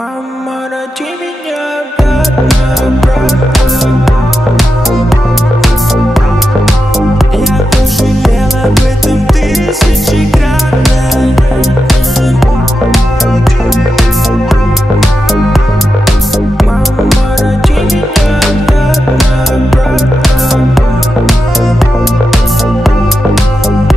Мама, ради меня обратно, обратно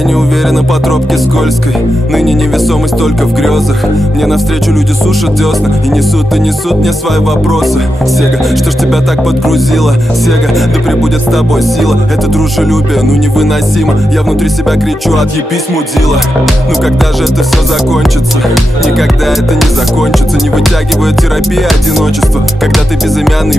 Я не уверена по тропке скользкой. Ныне невесомость только в грезах. Мне навстречу люди сушат десна И несут и несут мне свои вопросы. Сега, что ж тебя так подгрузило? Сега, да прибудет с тобой сила. Это дружелюбие, ну невыносимо. Я внутри себя кричу, отъебись, мудила Ну когда же это все закончится? Никогда это не закончится. Не вытягивает терапия одиночества Когда ты безымянный,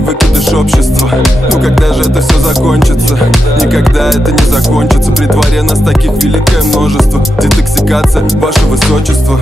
выкидыш общества. Ну когда же это все закончится? Никогда это не закончится. При дворе нас таких великое множество. Детоксикация, ваше высочество.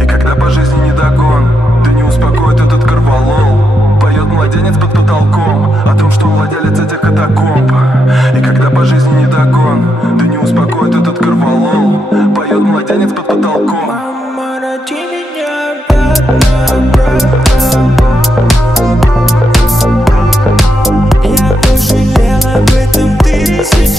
И когда по жизни не догон Да не успокоит этот корвалол Поет младенец под потолком О том, что он владелец этих катакомб И когда по жизни не догон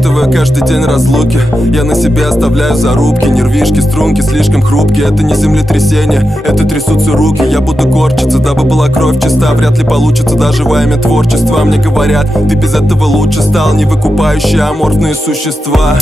Отчитывая каждый день разлуки Я на себе оставляю зарубки Нервишки, струнки слишком хрупкие. Это не землетрясение, это трясутся руки. Я буду корчиться, дабы была кровь чиста. Вряд ли получится даже во имя творчества. Мне говорят, ты без этого лучше стал Не выкупающие аморфные существа.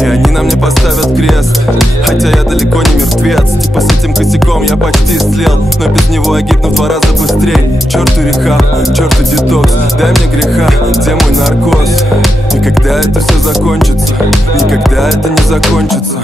И они на мне поставят крест Хотя я далеко не мертвец. Типа с этим косяком я почти слел Но без него я гибну в два раза быстрее Черту рехаб, черту детокс. Дай мне греха, где мой наркоз? И когда это все закончится? Никогда это не закончится?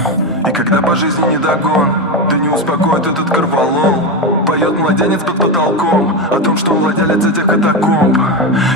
И когда по жизни не догон Да не успокоит этот корвалол? Поет младенец под потолком О том, что он владелец этих катакомб.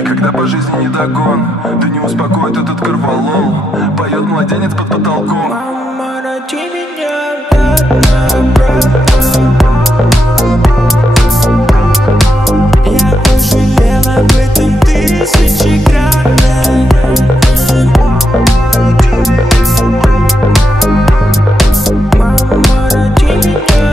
И когда по жизни не догон Да не успокоит этот корвалол? Поет младенец под потолком